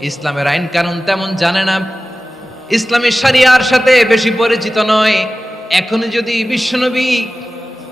ইসলামের আইন কানুন তেমন জানে না। ইসলামের সারিয়ার সাথে বেশি পরিচিত নয়। এখন যদি বিশ্বনবী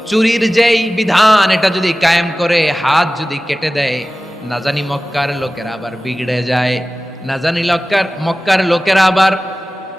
চুরির যেই বিধান, এটা যদি কায়েম করে, হাত যদি কেটে দেয়, না জানি মক্কার লোকেরা আবার বিগড়ে যায়, না জানি লক্কার, মক্কার লোকেরা আবার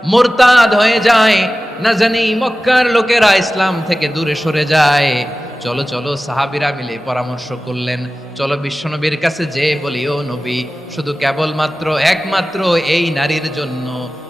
মোরতাদ হয়ে যায়, না জানি মক্কার লোকেরা ইসলাম থেকে দূরে সরে যায়। চলো চলো, সাহাবিরা মিলে পরামর্শ করলেন। চলো বিশ্বনবীর কাছে যে বলি, ও নবী, শুধু কেবলমাত্র, একমাত্র এই নারীর জন্য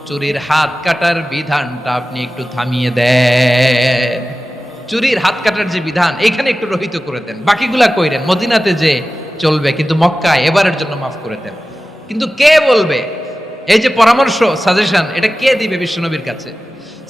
চুরির হাত কাটার বিধানটা আপনি একটু থামিয়ে দেন। চুরির হাত কাটার যে বিধান, এখানে একটু রহিত করে দেন। বাকিগুলা কইরেন মদিনাতে যে চলবে, কিন্তু মক্কায় এবারের জন্য মাফ করে দেন। কিন্তু কে বলবে? এই যে পরামর্শ সাজেশন এটা কে দিবে বিশ্বনবীর কাছে?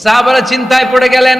সাহাবারা চিন্তায় পড়ে গেলেন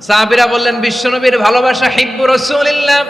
সাহাবিরা বললেন, বিশ্বনবীর ভালোবাসা হিব্বু রসুলিল্লাহ।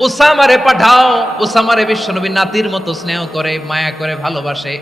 উসামারে পাঠাও। উসামারে বিশ্বনবী নাতির মতো স্নেহ করে, মায়া করে ভালোবাসে।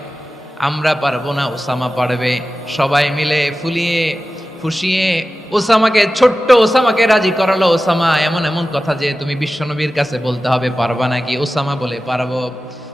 আমরা পারব না ওসামা পারবে। সবাই মিলে ফুলিয়ে, ফুসিয়ে ওসামাকে ছোট্ট ওসামাকে রাজি করালো। ওসামা এমন এমন কথা যে তুমি বিশ্বনবীর কাছে বলতে হবে, পারবা নাকি? ওসামা বলে, পারব।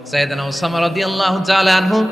সাইদানা ওসামা রাদিয়াল্লাহু তাআলা আনহু,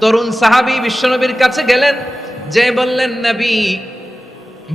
তরুণ সাহাবী বিশ্বনবীর কাছে গেলেন। যে বললেন, নবী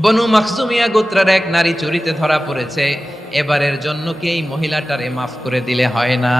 বনু মাকসুমিয়া গোত্রের এক নারী চুরিতে ধরা পড়েছে। এবারের জন্য কি এই মহিলাটারে মাফ করে দিলে হয় না?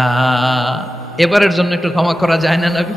এবারের জন্য একটু ক্ষমা করা যায় না নবী?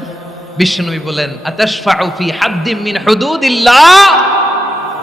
বিশ্বনবী বলেন, আতাশফাউ ফি মিন হুদুদিল্লাহ?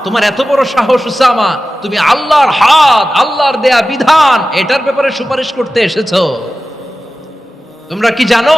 তোমার এত বড় সাহস উসামা, তুমি আল্লাহর হাত, আল্লাহর দেয়া বিধান, এটার ব্যাপারে সুপারিশ করতে এসেছ। তোমরা কি জানো?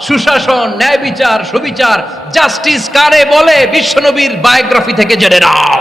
সুশাসন, ন্যায় বিচার, সুবিচার জাস্টিস কারে বলে বিশ্বনবীর বায়োগ্রাফি থেকে জেনে নাও।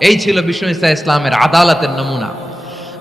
এই ছিল বিষ্ণু ইসা ইসলামের আদালতের নমুনা।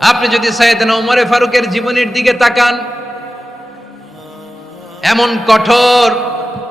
আপনি যদি সাইয়েদনা উমরে ফারুকের জীবনের দিকে তাকান, এমন কঠোর,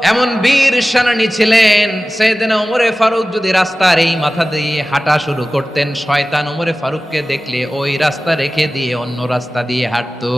এমন বীর সেনানী ছিলেন সৈয়দনা ওমরে ফারুক যদি রাস্তার এই মাথা দিয়ে হাঁটা শুরু করতেন, শয়তান ওমরে ফারুককে দেখলে ওই রাস্তা রেখে দিয়ে অন্য রাস্তা দিয়ে হাঁটতো।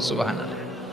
সুবহানাল্লাহ।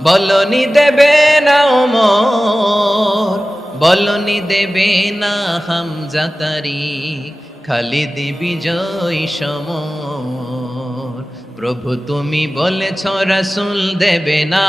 বলনি দেবে না ওমর, বলনি দেবে না হাম হামজা তারি, খালিদ বিজয় সমর। প্রভু তুমি বলেছ, রাসূল দেবে না,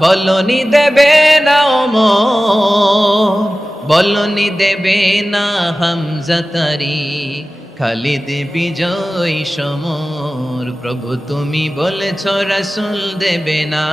বলনি দেবে না ওমর, বলনি দেবে না হামজা তারি খালিদ বিজয় সমর প্রভু তুমি বলেছ রাসুল দেবে না।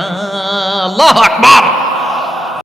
আল্লাহ আকবার!